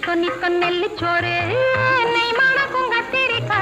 நித்தோ நித்தோ நெல்லுச்சோறு. என்னை மணக்கும் கத்திரிக்கா.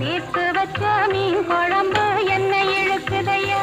நேற்று வச்ச மீன் குழம்பு என்னை இழுக்குதையா.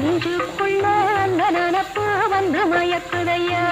நெஞ்சுக்குள்ள அந்த நினப்பு வந்து மயக்குதையா.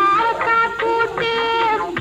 பாவக்காய் கூட்டு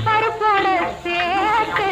பருப்போட சேர்த்து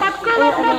பக்குவத்தை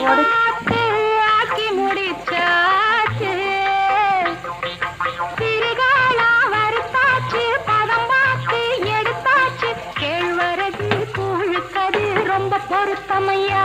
பொருத்தமையா?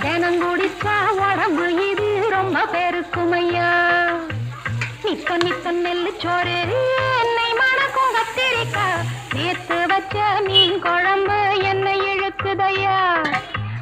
தினம் குடிச்சா உடம்பு இது ரொம்ப பெருக்குமையா? நித்த நித்த நெல்லு சோறு என்னை மணக்கும் கத்திரிக்கா. நேத்து வச்ச மீன் குழம்பு என்னை இழுக்குதையா?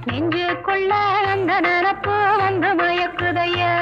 நெஞ்சுக்குள்ள அந்த நினப்பு வந்து மயக்குதையா?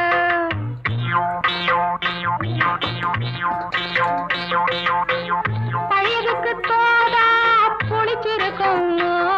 பழையதுக்கு தோதா புளிச்சிருக்கும்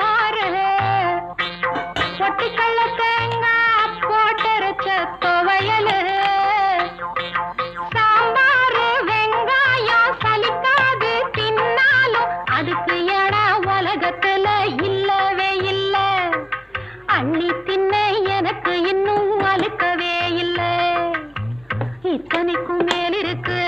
இத்தனைக்கும் மேல் இருக்கு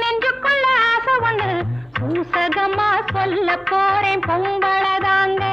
நெஞ்சுக்குள்ள ஆசை ஒண்ணு. சூசகமா சொல்ல போறேன். பொங்கலதாங்க